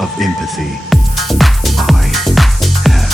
of empathy. I have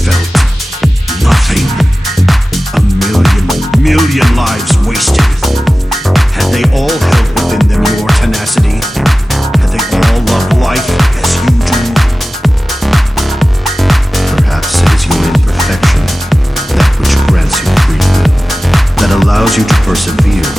felt nothing. A million, million lives wasted. Had they all held within them your tenacity? Had they all loved life as you do? Perhaps it is your imperfection, that which grants you free will, that allows you to persevere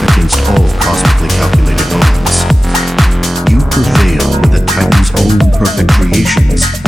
creations.